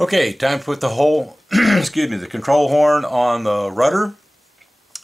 Okay, time to put the whole, excuse me, the control horn on the rudder.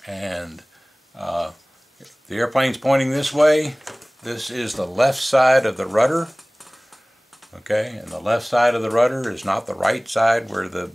And uh, the airplane's pointing this way. This is the left side of the rudder. Okay, and the left side of the rudder is not the right side where the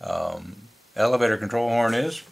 um, elevator control horn is.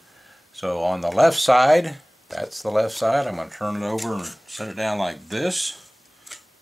So on the left side, that's the left side. I'm going to turn it over and set it down like this.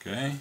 Okay.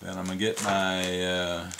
Then I'm going to get my uh,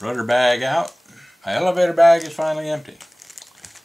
rudder bag out. My elevator bag is finally empty.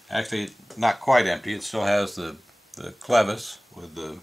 Actually, not quite empty. It still has the, the clevis with the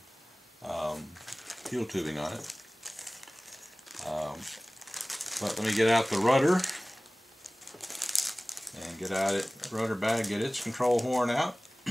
um, fuel tubing on it. Um, but let me get out the rudder and get out it rudder bag, get its control horn out.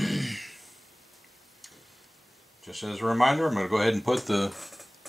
Just as a reminder, I'm going to go ahead and put the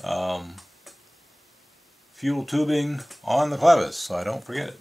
um, fuel tubing on the clevis so I don't forget it.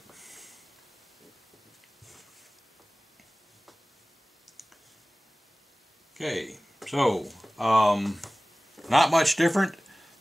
Okay, so um, not much different.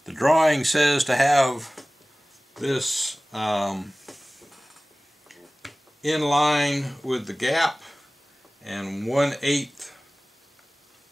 The drawing says to have this um, in line with the gap and one eighth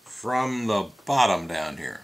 from the bottom down here.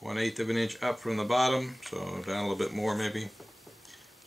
One eighth of an inch up from the bottom, so down a little bit more maybe,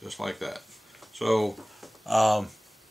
just like that. So, um,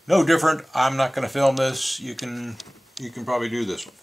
no different. I'm not going to film this. You can you can probably do this one.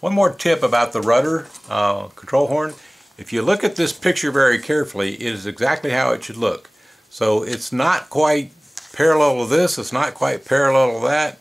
One more tip about the rudder uh, control horn. If you look at this picture very carefully, it is exactly how it should look. So it's not quite parallel to this, it's not quite parallel to that,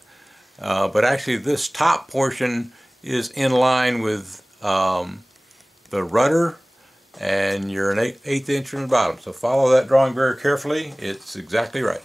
uh, but actually this top portion is in line with um, the rudder and you're an eighth, inch from the bottom. So follow that drawing very carefully. It's exactly right.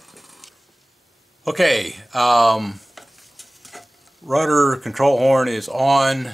Okay, um, rudder control horn is on.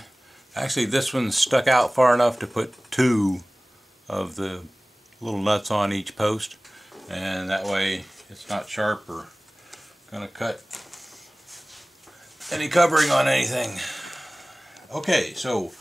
Actually, this one's stuck out far enough to put two of the little nuts on each post. And that way it's not sharp or going to cut any covering on anything. Okay, so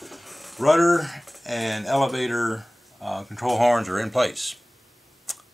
rudder and elevator uh, control horns are in place.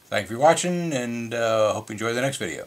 Thank you for watching and uh, hope you enjoy the next video.